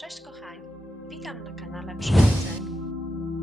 Cześć kochani, witam na kanale Przyrodzeń.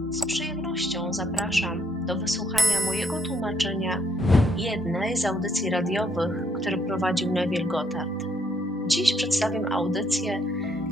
Z przyjemnością zapraszam do wysłuchania mojego tłumaczenia jednej z audycji radiowych, które prowadził Neville Goddard. Dziś przedstawię audycję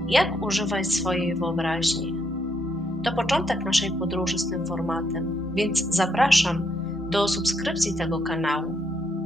Jak używać swojej wyobraźni. To początek naszej podróży z tym formatem, więc zapraszam do subskrypcji tego kanału,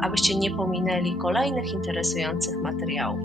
abyście nie pominęli kolejnych interesujących materiałów.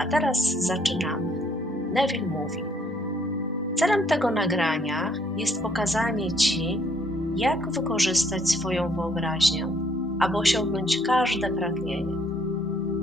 A teraz zaczynamy. Neville mówi: Celem tego nagrania jest pokazanie Ci, jak wykorzystać swoją wyobraźnię, aby osiągnąć każde pragnienie.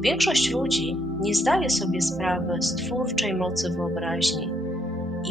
Większość ludzi nie zdaje sobie sprawy z twórczej mocy wyobraźni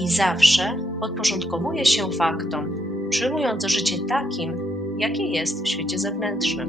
i zawsze podporządkowuje się faktom, przyjmując życie takim, jakie jest w świecie zewnętrznym.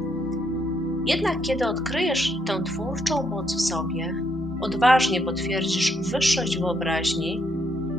Jednak kiedy odkryjesz tę twórczą moc w sobie, odważnie potwierdzisz wyższość wyobraźni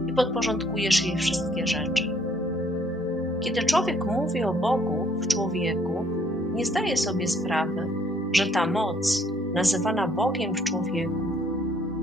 i podporządkujesz jej wszystkie rzeczy. Kiedy człowiek mówi o Bogu w człowieku, nie zdaje sobie sprawy, że ta moc, nazywana Bogiem w człowieku,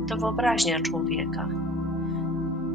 to wyobraźnia człowieka.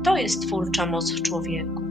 To jest twórcza moc w człowieku.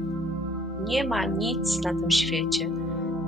Nie ma nic na tym świecie,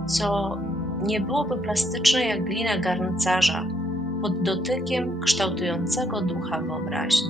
co nie byłoby plastyczne jak glina garncarza pod dotykiem kształtującego ducha wyobraźni.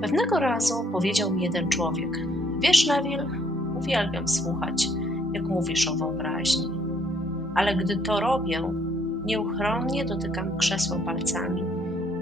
Pewnego razu powiedział mi jeden człowiek: Wiesz, Neville, uwielbiam słuchać, jak mówisz o wyobraźni, ale gdy to robię, nieuchronnie dotykam krzesła palcami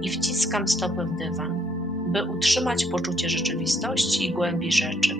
i wciskam stopy w dywan, by utrzymać poczucie rzeczywistości i głębi rzeczy.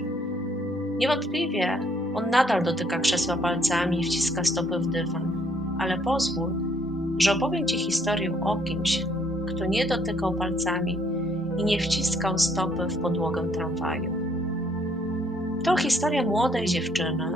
Niewątpliwie on nadal dotyka krzesła palcami i wciska stopy w dywan, ale pozwól, że opowiem Ci historię o kimś, kto nie dotykał palcami i nie wciskał stopy w podłogę tramwaju. To historia młodej dziewczyny,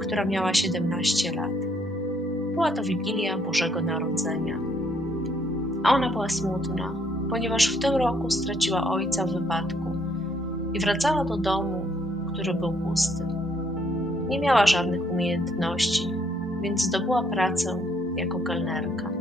która miała 17 lat. Była to Wigilia Bożego Narodzenia. A ona była smutna, ponieważ w tym roku straciła ojca w wypadku i wracała do domu, który był pusty. Nie miała żadnych umiejętności, więc zdobyła pracę jako kelnerka.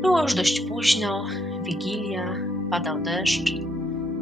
Było już dość późno, wigilia, padał deszcz,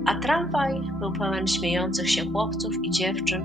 a tramwaj był pełen śmiejących się chłopców i dziewczyn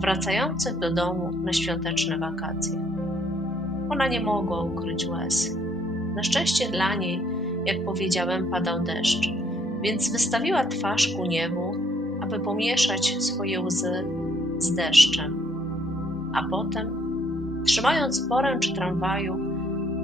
wracających do domu na świąteczne wakacje. Ona nie mogła ukryć łez. Na szczęście dla niej, jak powiedziałem, padał deszcz, więc wystawiła twarz ku niebu, aby pomieszać swoje łzy z deszczem. A potem, trzymając poręcz tramwaju,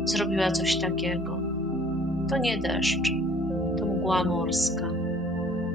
zrobiła coś takiego. To nie deszcz, to mgła morska.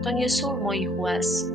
To nie sól moich łez,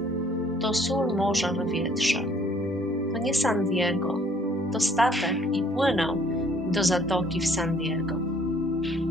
to sól morza we wietrze. To nie San Diego, to statek i płynę do zatoki w San Diego.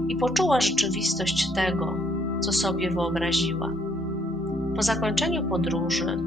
I poczuła rzeczywistość tego, co sobie wyobraziła. Po zakończeniu podróży,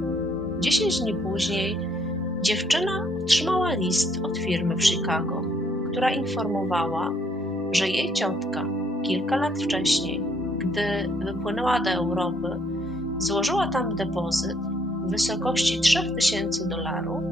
dziesięć dni później, dziewczyna otrzymała list od firmy w Chicago, która informowała, że jej ciotka kilka lat wcześniej, gdy wypłynęła do Europy, złożyła tam depozyt w wysokości 3000 dolarów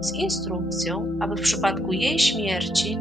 z instrukcją, aby w przypadku jej śmierci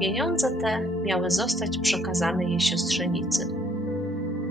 pieniądze te miały zostać przekazane jej siostrzenicy.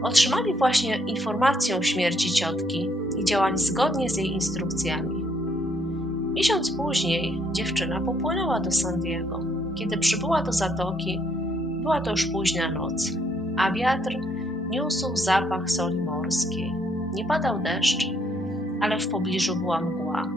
Otrzymali właśnie informację o śmierci ciotki i działali zgodnie z jej instrukcjami. Miesiąc później dziewczyna popłynęła do San Diego. Kiedy przybyła do zatoki, była to już późna noc, a wiatr niósł zapach soli morskiej. Nie padał deszcz, ale w pobliżu była mgła.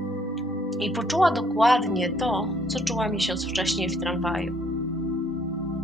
I poczuła dokładnie to, co czuła miesiąc wcześniej w tramwaju.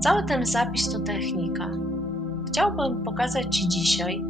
Cały ten zapis to technika. Chciałbym pokazać Ci dzisiaj,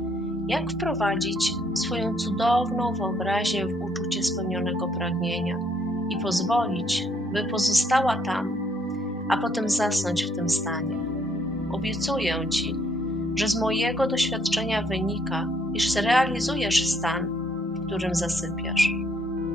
jak wprowadzić swoją cudowną wyobraźnię w uczucie spełnionego pragnienia i pozwolić, by pozostała tam, a potem zasnąć w tym stanie. Obiecuję Ci, że z mojego doświadczenia wynika, iż zrealizujesz stan, w którym zasypiasz.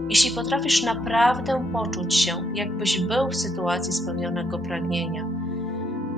Jeśli potrafisz naprawdę poczuć się, jakbyś był w sytuacji spełnionego pragnienia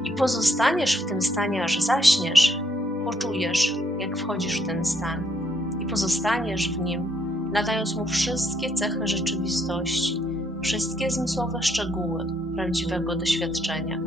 i pozostaniesz w tym stanie, aż zaśniesz, poczujesz, jak wchodzisz w ten stan i pozostaniesz w nim, nadając mu wszystkie cechy rzeczywistości, wszystkie zmysłowe szczegóły prawdziwego doświadczenia.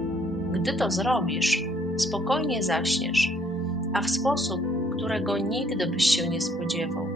Gdy to zrobisz, spokojnie zaśniesz, a w sposób, którego nigdy byś się nie spodziewał,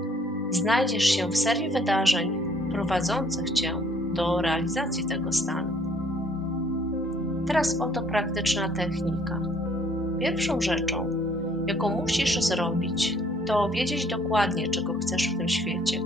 znajdziesz się w serii wydarzeń prowadzących cię do realizacji tego stanu. Teraz oto praktyczna technika. Pierwszą rzeczą, jaką musisz zrobić, to wiedzieć dokładnie, czego chcesz w tym świecie.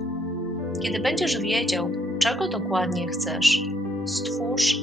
Kiedy będziesz wiedział, czego dokładnie chcesz, stwórz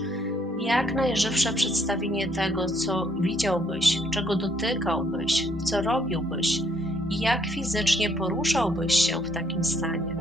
jak najżywsze przedstawienie tego, co widziałbyś, czego dotykałbyś, co robiłbyś i jak fizycznie poruszałbyś się w takim stanie.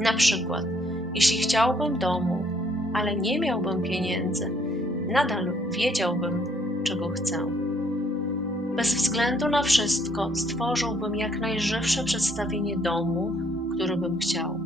Na przykład, jeśli chciałbym domu, ale nie miałbym pieniędzy, nadal wiedziałbym, czego chcę. Bez względu na wszystko stworzyłbym jak najżywsze przedstawienie domu, który bym chciał,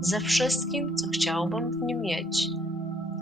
ze wszystkim, co chciałbym w nim mieć.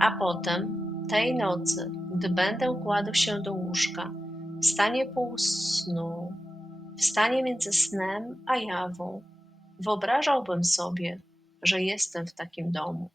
A potem, tej nocy, gdy będę kładł się do łóżka, w stanie półsnu, w stanie między snem a jawą, wyobrażałbym sobie, że jestem w takim domu.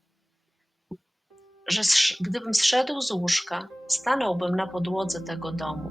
Że gdybym zszedł z łóżka, stanąłbym na podłodze tego domu.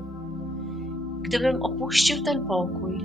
Gdybym opuścił ten pokój,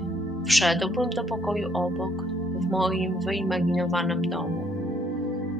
wszedłbym do pokoju obok, w moim wyimaginowanym domu.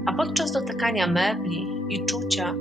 A podczas dotykania mebli i czucia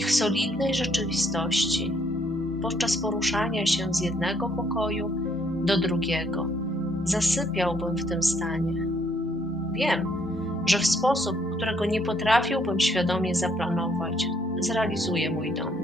ich solidnej rzeczywistości, podczas poruszania się z jednego pokoju do drugiego, zasypiałbym w tym stanie. Wiem, że w sposób, którego nie potrafiłbym świadomie zaplanować, zrealizuję mój dom.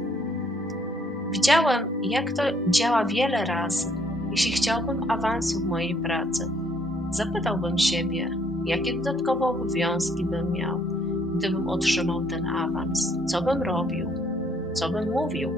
Widziałem, jak to działa wiele razy. Jeśli chciałbym awansu w mojej pracy, zapytałbym siebie, jakie dodatkowe obowiązki bym miał, gdybym otrzymał ten awans, co bym robił, co bym mówił,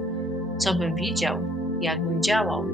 co bym widział, jak bym działał.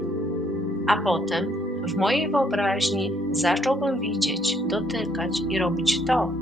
A potem w mojej wyobraźni zacząłbym widzieć, dotykać i robić to,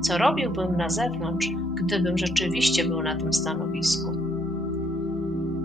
co robiłbym na zewnątrz, gdybym rzeczywiście był na tym stanowisku.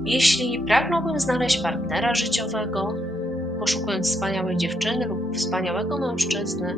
Jeśli pragnąłbym znaleźć partnera życiowego, poszukując wspaniałej dziewczyny lub wspaniałego mężczyzny,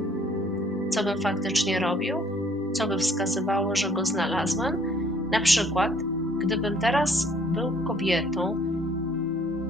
co bym faktycznie robił, co by wskazywało, że go znalazłem? Na przykład, gdybym teraz był kobietą,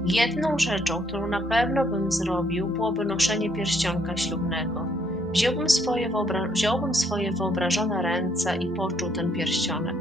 jedną rzeczą, którą na pewno bym zrobił, byłoby noszenie pierścionka ślubnego Wziąłbym swoje, wyobra- wziąłbym swoje wyobrażone ręce i poczuł ten pierścionek,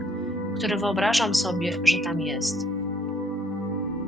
który wyobrażam sobie, że tam jest.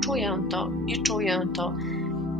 Czuję to i czuję to,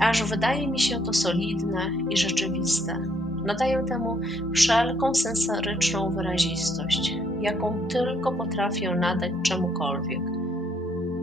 aż wydaje mi się to solidne i rzeczywiste. Nadaję temu wszelką sensoryczną wyrazistość, jaką tylko potrafię nadać czemukolwiek.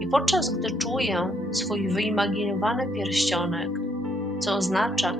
I podczas gdy czuję swój wyimaginowany pierścionek, co oznacza,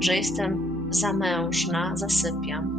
że jestem zamężna, zasypiam.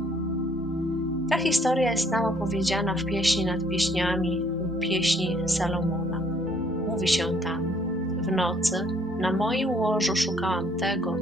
Ta historia jest nam opowiedziana w pieśni nad pieśniami lub pieśni Salomona. Mówi się tam: W nocy na moim łożu szukałam tego,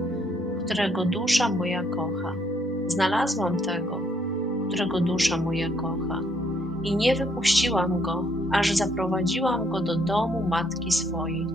którego dusza moja kocha. Znalazłam tego, którego dusza moja kocha, i nie wypuściłam go, aż zaprowadziłam go do domu matki swojej,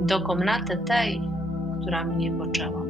do komnaty tej, która mnie poczęła.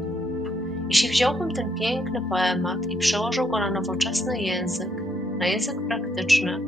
Jeśli wziąłbym ten piękny poemat i przełożył go na nowoczesny język, na język praktyczny,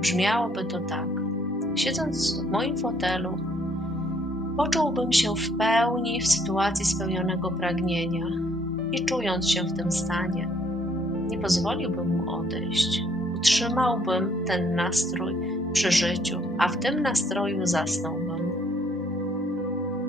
brzmiałoby to tak. Siedząc w moim fotelu, poczułbym się w pełni w sytuacji spełnionego pragnienia i czując się w tym stanie, nie pozwoliłbym mu odejść. Utrzymałbym ten nastrój przy życiu, a w tym nastroju zasnąłbym.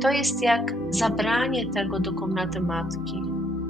To jest jak zabranie tego do komnaty matki,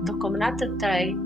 do komnaty tej,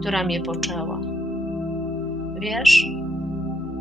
która mnie poczęła. Wiesz,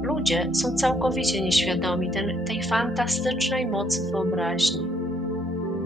ludzie są całkowicie nieświadomi ten, tej fantastycznej mocy wyobraźni.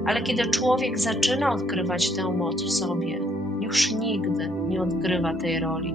Ale kiedy człowiek zaczyna odkrywać tę moc w sobie, już nigdy nie odgrywa tej roli,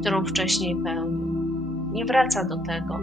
którą wcześniej pełnił. Nie wraca do tego,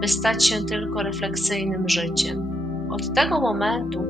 by stać się tylko refleksyjnym życiem. Od tego momentu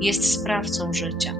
jest sprawcą życia.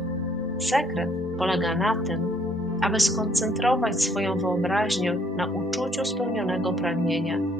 Sekret polega na tym, aby skoncentrować swoją wyobraźnię na uczuciu spełnionego pragnienia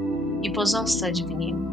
i pozostać w nim,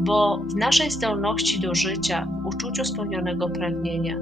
bo w naszej zdolności do życia, w uczuciu spełnionego pragnienia,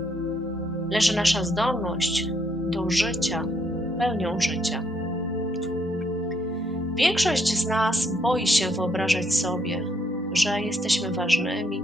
leży nasza zdolność do życia pełnią życia. Większość z nas boi się wyobrażać sobie, że jesteśmy ważnymi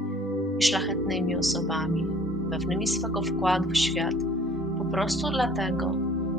i szlachetnymi osobami, pewnymi swego wkładu w świat prostu dlatego,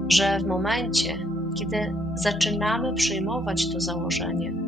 że w momencie, kiedy zaczynamy przyjmować to założenie,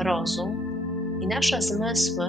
rozum i nasze zmysły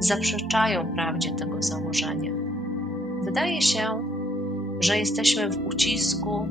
zaprzeczają prawdzie tego założenia. Wydaje się, że jesteśmy w ucisku,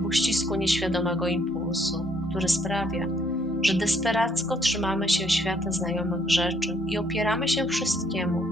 w uścisku nieświadomego impulsu, który sprawia, że desperacko trzymamy się świata znajomych rzeczy i opieramy się wszystkiemu,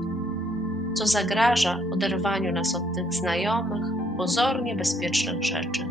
co zagraża oderwaniu nas od tych znajomych, pozornie bezpiecznych rzeczy.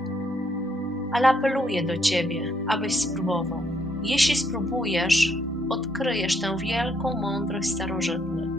Ale apeluję do Ciebie, abyś spróbował. Jeśli spróbujesz, odkryjesz tę wielką mądrość starożytnych,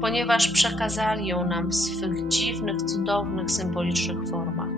ponieważ przekazali ją nam w swych dziwnych, cudownych, symbolicznych formach.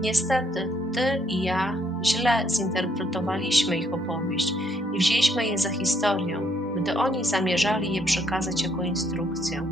Niestety, Ty i ja źle zinterpretowaliśmy ich opowieść i wzięliśmy je za historię, gdy oni zamierzali je przekazać jako instrukcję.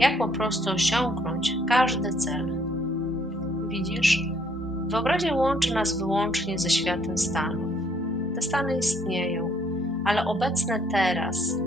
Jak po prostu osiągnąć każdy cel. Widzisz, wyobraźnia łączy nas wyłącznie ze światem stanów. Te stany istnieją, ale obecne teraz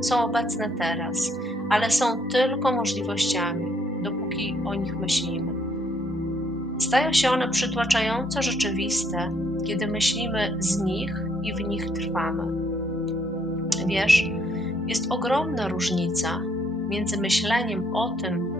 są obecne teraz, ale są tylko możliwościami, dopóki o nich myślimy. Stają się one przytłaczająco rzeczywiste, kiedy myślimy z nich i w nich trwamy. Wiesz, jest ogromna różnica między myśleniem o tym,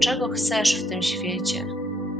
czego chcesz w tym świecie,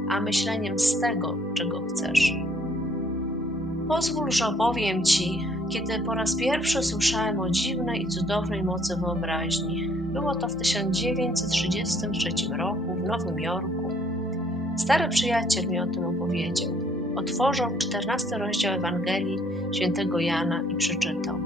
a myśleniem z tego, czego chcesz. Pozwól, że opowiem Ci, kiedy po raz pierwszy słyszałem o dziwnej i cudownej mocy wyobraźni. Było to w 1933 roku w Nowym Jorku. Stary przyjaciel mi o tym opowiedział. Otworzył 14 rozdział Ewangelii świętego Jana i przeczytał.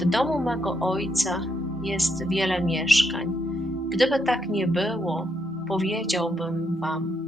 W domu mego ojca jest wiele mieszkań. Gdyby tak nie było, powiedziałbym wam: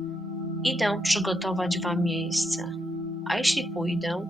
Idę przygotować wam miejsce. A jeśli pójdę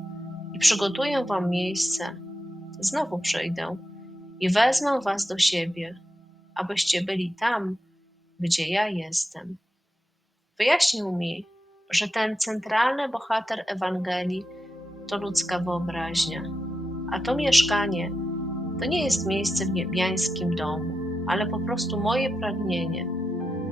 i przygotuję wam miejsce, znowu przyjdę i wezmę was do siebie, abyście byli tam, gdzie ja jestem. Wyjaśnił mi, że ten centralny bohater Ewangelii to ludzka wyobraźnia, a to mieszkanie to nie jest miejsce w niebiańskim domu, ale po prostu moje pragnienie.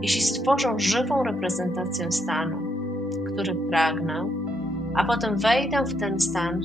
Jeśli stworzą żywą reprezentację stanu, który pragnę, a potem wejdę w ten stan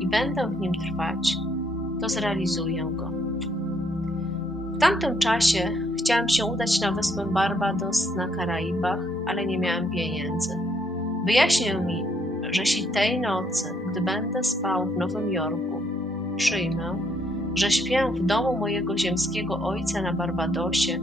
i będę w nim trwać, to zrealizuję go. W tamtym czasie chciałem się udać na wyspę Barbados na Karaibach, ale nie miałem pieniędzy. Wyjaśnił mi, że jeśli tej nocy, gdy będę spał w Nowym Jorku, przyjmę, że śpię w domu mojego ziemskiego ojca na Barbadosie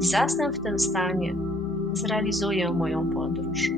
i zasnę w tym stanie, zrealizuję moją podróż.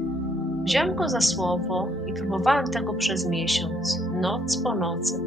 Wziąłem go za słowo i próbowałem tego przez miesiąc, noc po nocy.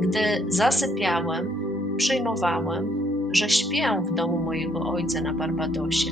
Gdy zasypiałem, przyjmowałem, że śpię w domu mojego ojca na Barbadosie.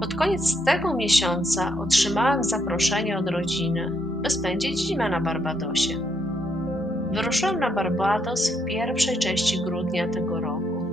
Pod koniec tego miesiąca otrzymałem zaproszenie od rodziny, by spędzić zimę na Barbadosie. Wyruszyłem na Barbados w pierwszej części grudnia tego roku.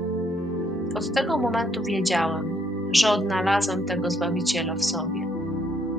Od tego momentu wiedziałem, że odnalazłem tego Zbawiciela w sobie.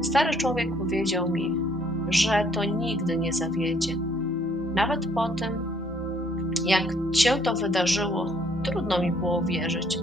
Stary człowiek powiedział mi, że to nigdy nie zawiedzie. Nawet po tym, jak się to wydarzyło, trudno mi było wierzyć,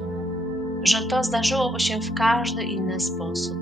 że to zdarzyłoby się w każdy inny sposób.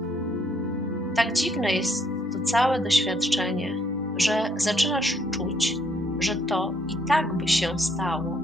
Tak dziwne jest to całe doświadczenie, że zaczynasz czuć, że to i tak by się stało,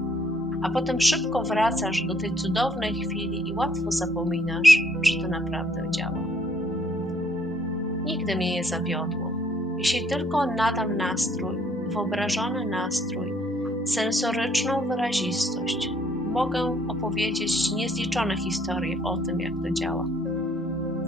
a potem szybko wracasz do tej cudownej chwili i łatwo zapominasz, że to naprawdę działa. Nigdy mnie nie zawiodło. Jeśli tylko nadam nastrój, wyobrażony nastrój, sensoryczną wyrazistość, mogę opowiedzieć niezliczone historie o tym, jak to działa.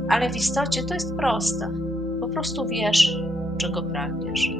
Ale w istocie to jest proste. Po prostu wiesz, czego pragniesz.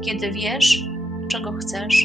Kiedy wiesz, czego chcesz,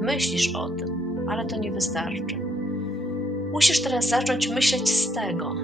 myślisz o tym, ale to nie wystarczy. Musisz teraz zacząć myśleć z tego.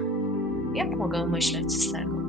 Jak mogę myśleć z tego?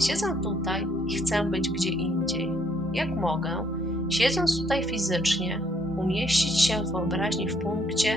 Siedzę tutaj i chcę być gdzie indziej. Jak mogę, siedząc tutaj fizycznie, umieścić się w wyobraźni w punkcie,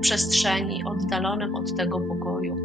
przestrzeni oddalonym od tego pokoju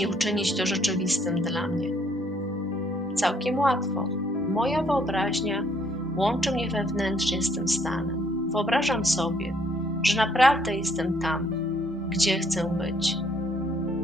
i uczynić to rzeczywistym dla mnie. Całkiem łatwo. Moja wyobraźnia łączy mnie wewnętrznie z tym stanem. Wyobrażam sobie, że naprawdę jestem tam, gdzie chcę być.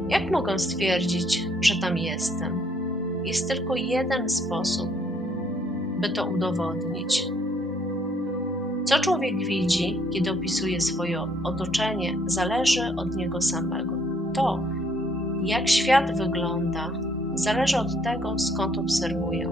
Jak mogę stwierdzić, że tam jestem? Jest tylko jeden sposób. by to udowodnić. Co człowiek widzi, kiedy opisuje swoje otoczenie, zależy od niego samego. To, jak świat wygląda, zależy od tego, skąd obserwuję.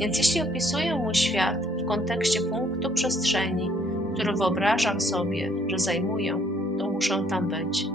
Więc jeśli opisuję mój świat w kontekście punktu przestrzeni, który wyobrażam sobie, że zajmuję, to muszę tam być.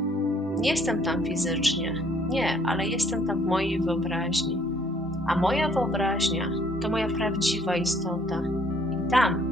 Nie jestem tam fizycznie, nie, ale jestem tam w mojej wyobraźni. A moja wyobraźnia to moja prawdziwa istota. I tam,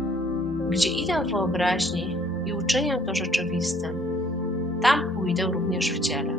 gdzie idę w wyobraźni i uczynię to rzeczywistym, tam pójdę również w ciele.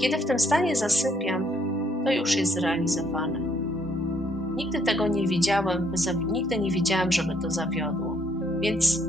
Kiedy w tym stanie zasypiam, to już jest zrealizowane. Nigdy tego nie widziałem, nigdy nie widziałem, żeby to zawiodło. Więc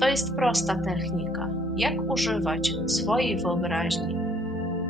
to jest prosta technika, jak używać swojej wyobraźni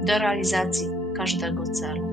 do realizacji każdego celu.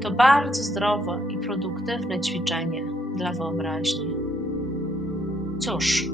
To bardzo zdrowe i produktywne ćwiczenie dla wyobraźni. Cóż,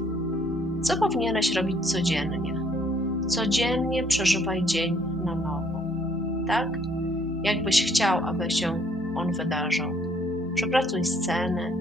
co powinieneś robić codziennie? Codziennie przeżywaj dzień na nowo, tak? Jakbyś chciał, aby się on wydarzał. Przepracuj sceny,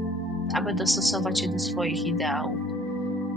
aby dostosować je do swoich ideałów.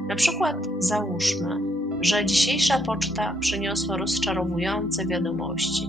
Na przykład załóżmy, że dzisiejsza poczta przyniosła rozczarowujące wiadomości.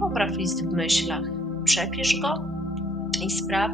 Popraw list w myślach, przepisz go i spraw,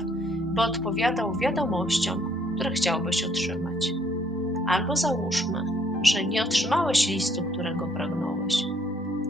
by odpowiadał wiadomościom, które chciałbyś otrzymać. Albo załóżmy, że nie otrzymałeś listu, którego pragnąłeś.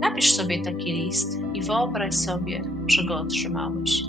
Napisz sobie taki list i wyobraź sobie, że go otrzymałeś.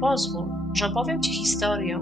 Pozwól, że opowiem Ci historię,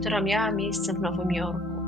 która miała miejsce w Nowym Jorku.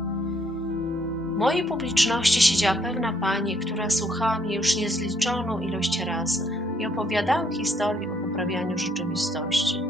W mojej publiczności siedziała pewna pani, która słuchała mnie już niezliczoną ilość razy i opowiadałem historię o poprawianiu rzeczywistości.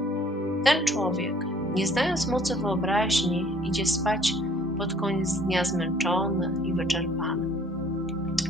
Ten człowiek, nie znając mocy wyobraźni, idzie spać pod koniec dnia zmęczony i wyczerpany.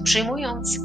Przyjmując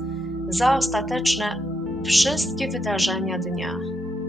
za ostateczne wszystkie wydarzenia dnia,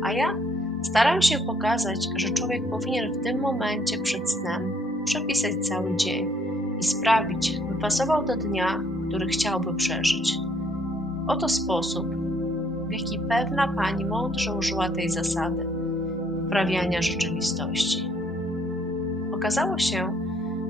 a ja staram się pokazać, że człowiek powinien w tym momencie przed snem przepisać cały dzień i sprawić, by pasował do dnia, który chciałby przeżyć. Oto sposób, jaki pewna pani mądrze użyła tej zasady poprawiania rzeczywistości. Okazało się,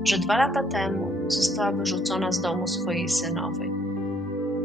że dwa lata temu została wyrzucona z domu swojej synowej.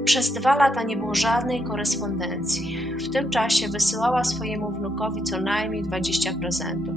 Przez dwa lata nie było żadnej korespondencji. W tym czasie wysyłała swojemu wnukowi co najmniej 20 prezentów,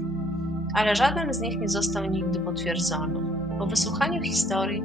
ale żaden z nich nie został nigdy potwierdzony. Po wysłuchaniu historii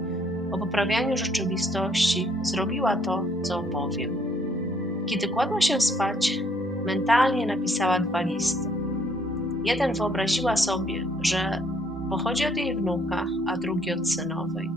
o poprawianiu rzeczywistości zrobiła to, co opowiem. Kiedy kładła się spać, mentalnie napisała dwa listy. Jeden wyobraziła sobie, że pochodzi od jej wnuka, a drugi od synowej.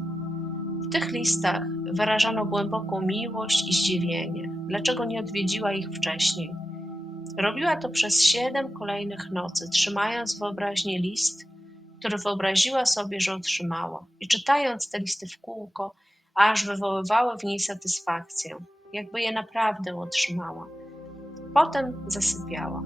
W tych listach wyrażano głęboką miłość i zdziwienie, dlaczego nie odwiedziła ich wcześniej. Robiła to przez siedem kolejnych nocy, trzymając w wyobraźni list, który wyobraziła sobie, że otrzymała, i czytając te listy w kółko, aż wywoływały w niej satysfakcję, jakby je naprawdę otrzymała. Potem zasypiała.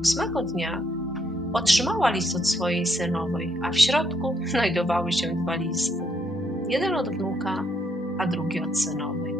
Ósmego dnia otrzymała list od swojej synowej, a w środku znajdowały się dwa listy. Jeden od wnuka, a drugi od synowej.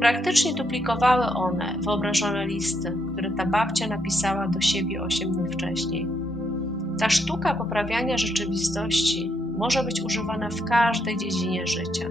Praktycznie duplikowały one wyobrażone listy, które ta babcia napisała do siebie osiem dni wcześniej. Ta sztuka poprawiania rzeczywistości może być używana w każdej dziedzinie życia.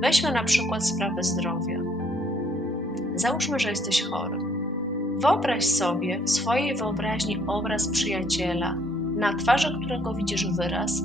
Weźmy na przykład sprawę zdrowia. Załóżmy, że jesteś chory. Wyobraź sobie w swojej wyobraźni obraz przyjaciela, na twarzy którego widzisz wyraz,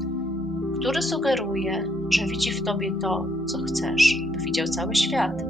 który sugeruje, że widzi w tobie to, co chcesz, by widział cały świat.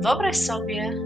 Wyobraź sobie,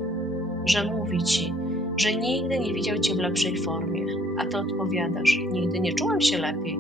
że mówi ci, że nigdy nie widział cię w lepszej formie, a ty odpowiadasz: Nigdy nie czułem się lepiej.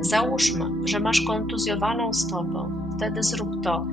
Załóżmy, że masz kontuzjowaną stopę, wtedy zrób to.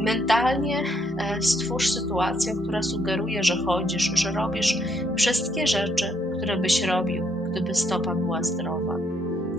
Mentalnie e, stwórz sytuację, która sugeruje, że chodzisz, że robisz wszystkie rzeczy, które byś robił, gdyby stopa była zdrowa.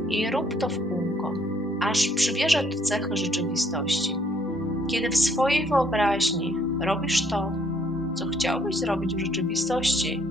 I rób to w kółko, aż przybierze to cechy rzeczywistości. Kiedy w swojej wyobraźni robisz to, co chciałbyś zrobić w rzeczywistości,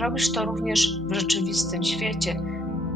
robisz to również w rzeczywistym świecie.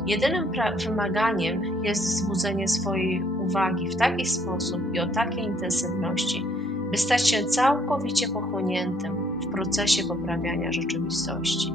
Jedynym wymaganiem jest wzbudzenie swojej uwagi w taki sposób i o takiej intensywności, by stać się całkowicie pochłoniętym w procesie poprawiania rzeczywistości.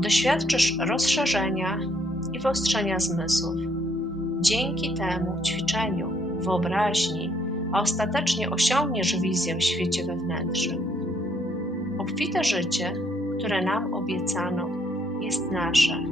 Doświadczysz rozszerzenia i wyostrzenia zmysłów. Dzięki temu ćwiczeniu wyobraźni, a ostatecznie osiągniesz wizję w świecie wewnętrznym. Obfite życie, które nam obiecano, jest nasze,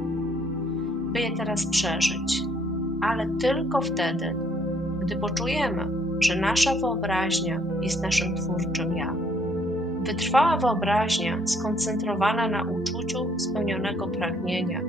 by je teraz przeżyć, ale tylko wtedy, gdy poczujemy, że nasza wyobraźnia jest naszym twórczym ja. Wytrwała wyobraźnia, skoncentrowana na uczuciu spełnionego pragnienia,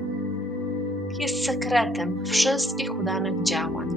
jest sekretem wszystkich udanych działań.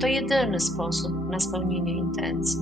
To jedyny sposób na spełnienie intencji.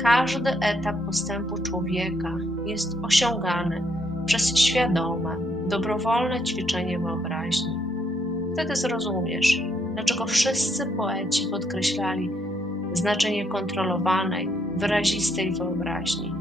Każdy etap postępu człowieka jest osiągany przez świadome, dobrowolne ćwiczenie wyobraźni. Wtedy zrozumiesz, dlaczego wszyscy poeci podkreślali znaczenie kontrolowanej, wyrazistej wyobraźni.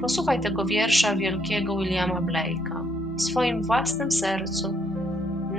Posłuchaj tego wiersza wielkiego Williama Blake'a. W swoim własnym sercu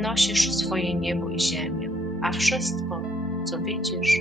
nosisz swoje niebo i ziemię, a wszystko, co widzisz,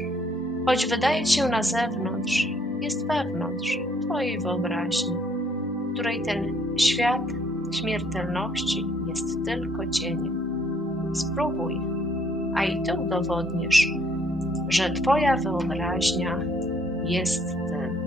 choć wydaje ci się na zewnątrz, jest wewnątrz Twojej wyobraźni, której ten świat śmiertelności jest tylko cieniem. Spróbuj, a i Ty udowodnisz, że Twoja wyobraźnia jest tym.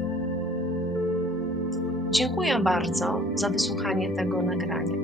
Dziękuję bardzo za wysłuchanie tego nagrania.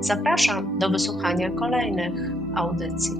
Zapraszam do wysłuchania kolejnych audycji.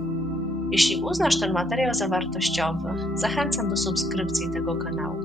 Jeśli uznasz ten materiał za wartościowy, zachęcam do subskrypcji tego kanału.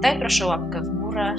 Daj proszę łapkę w górę,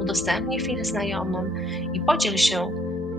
udostępnij film znajomym i podziel się w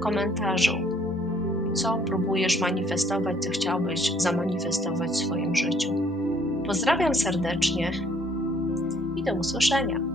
co próbujesz manifestować, co chciałbyś zamanifestować w swoim życiu. Pozdrawiam serdecznie i do usłyszenia.